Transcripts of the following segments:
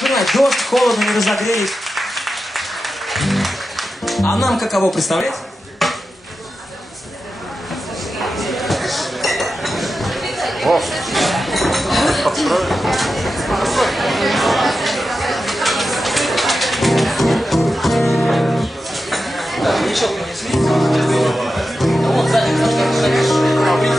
понимаю, дождь, холодно, не разогрелись. А нам каково, представляете? О, подстроили.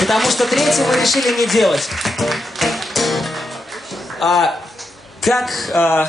Потому что третье мы решили не делать. А, как а,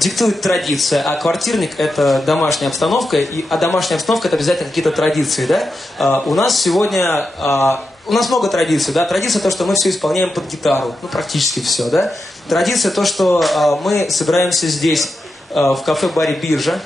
диктует традиция, а квартирник это домашняя обстановка, и, а домашняя обстановка это обязательно какие-то традиции, да? А, у нас сегодня, а, у нас много традиций, да? Традиция то, что мы все исполняем под гитару, ну практически все, да? Традиция то, что а, мы собираемся здесь а, в кафе-баре Биржа,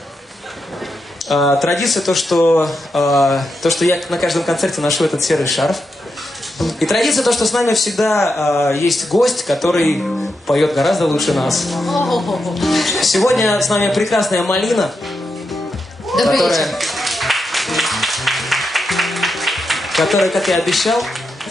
а, традиция то что, а, то, что я на каждом концерте ношу этот серый шарф. И традиция то, что с нами всегда а, есть гость, который поет гораздо лучше нас. Сегодня с нами прекрасная Малина, Добрый которая, вечер. которая, как я обещал,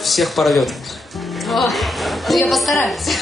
всех порвет. О, ну я постараюсь.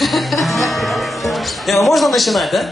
Не, ну можно начинать, да?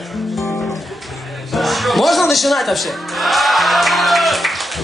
Можно начинать вообще?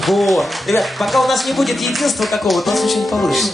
Вот. Ребят, пока у нас не будет единства какого-то, у нас ничего не получится.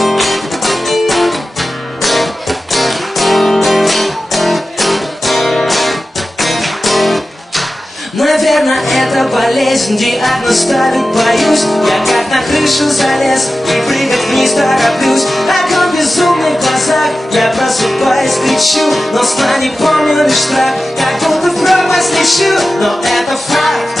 Наверное, это болезнь, диагноз ставить боюсь Я на крышу залез и прыгать вниз тороплюсь. Огонь безумный в глазах, я просыпаюсь, кричу Но сна не помню лишь страх, как будто в пропасть лечу Но это факт,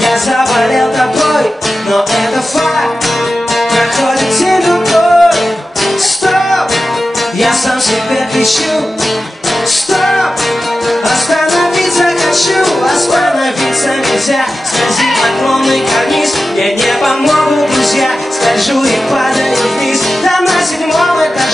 я заболел тобой Но это факт, проходит день другой Стоп, я сам себе кричу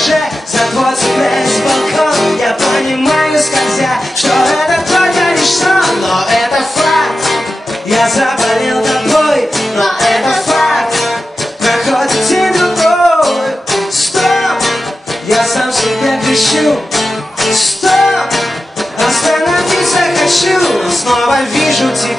этаже За твой цепляюсь балкон, я понимаю скользя Что это только лишь сон, но это факт. Я заболел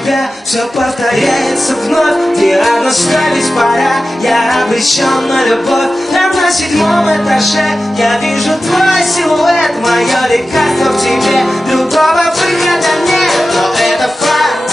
тебя Все повторяется вновь, диагноз ставить пора. Я обречен на любовь, там на седьмом этаже Я вижу твой силуэт, мое лекарство в тебе. Другого выхода нет, но это факт.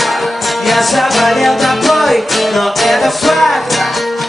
Я заболел тобой, но это факт.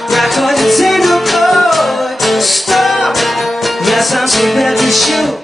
Проходит день другой, стоп. Я сам себе кричу,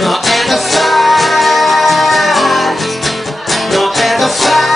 Но это факт Но это факт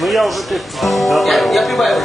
Ну я уже тут добавил. Я прибавил.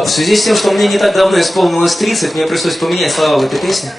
В связи с тем, что мне не так давно исполнилось 30, мне пришлось поменять слова в этой песне.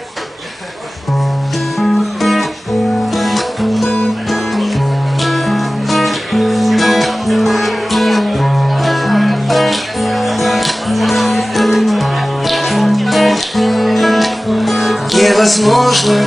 Невозможно,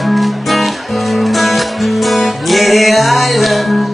нереально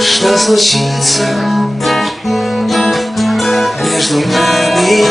Что случится между нами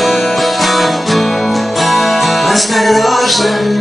Осторожно, словно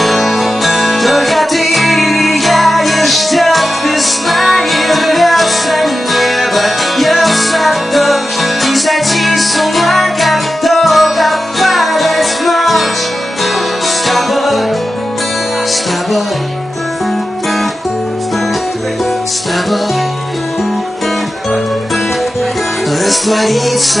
раствориться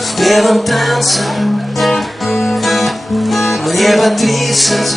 В первом танце Мне по тридцать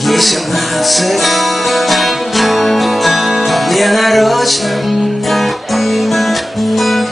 Ей семнадцать. Мне нарочно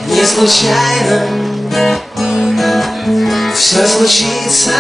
Не случайно Все случится.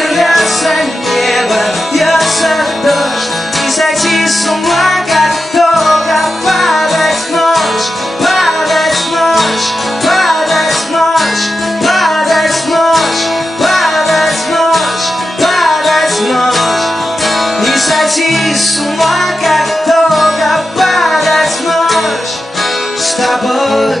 boy.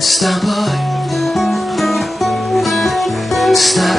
by. boy. Star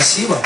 красиво.